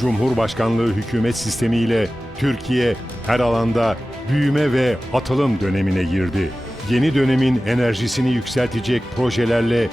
Cumhurbaşkanlığı hükümet sistemiyle Türkiye her alanda büyüme ve atılım dönemine girdi. Yeni dönemin enerjisini yükseltecek projelerle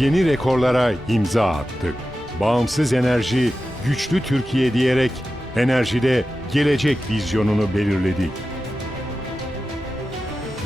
yeni rekorlara imza attık. Bağımsız enerji, güçlü Türkiye diyerek enerjide gelecek vizyonunu belirledik.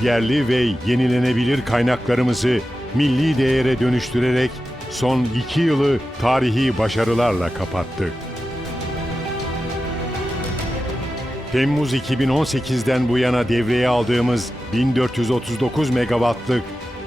Yerli ve yenilenebilir kaynaklarımızı milli değere dönüştürerek son iki yılı tarihi başarılarla kapattık. Temmuz 2018'den bu yana devreye aldığımız 1439 megawattlık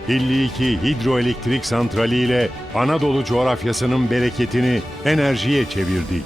52 hidroelektrik santrali ile Anadolu coğrafyasının bereketini enerjiye çevirdik.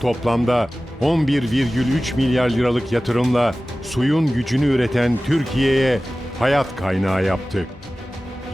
Toplamda 11,3 milyar liralık yatırımla suyun gücünü üreten Türkiye'ye hayat kaynağı yaptık.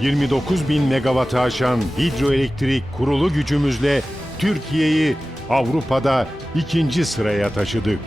29 bin megawattı aşan hidroelektrik kurulu gücümüzle Türkiye'yi Avrupa'da ikinci sıraya taşıdık.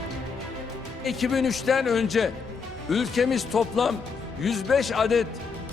2003'ten önce ülkemiz toplam 105 adet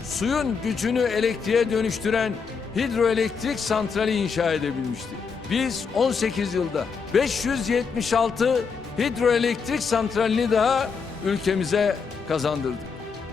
suyun gücünü elektriğe dönüştüren hidroelektrik santrali inşa edebilmişti. Biz 18 yılda 576 hidroelektrik santralini daha ülkemize kazandırdık.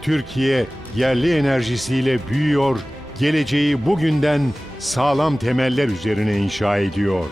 Türkiye yerli enerjisiyle büyüyor, geleceği bugünden sağlam temeller üzerine inşa ediyor.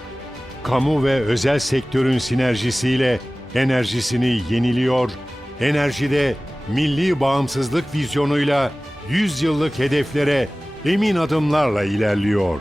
Kamu ve özel sektörün sinerjisiyle enerjisini yeniliyor, enerjide milli bağımsızlık vizyonuyla 100 yıllık hedeflere emin adımlarla ilerliyor.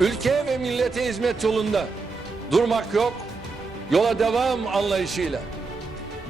Ülkeye ve millete hizmet yolunda durmak yok, yola devam anlayışıyla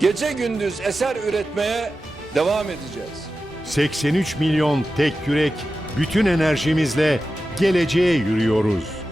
gece gündüz eser üretmeye devam edeceğiz. 83 milyon tek yürek, bütün enerjimizle geleceğe yürüyoruz.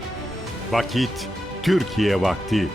Vakit Türkiye vakti.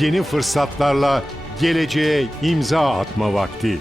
Yeni fırsatlarla geleceğe imza atma vakti.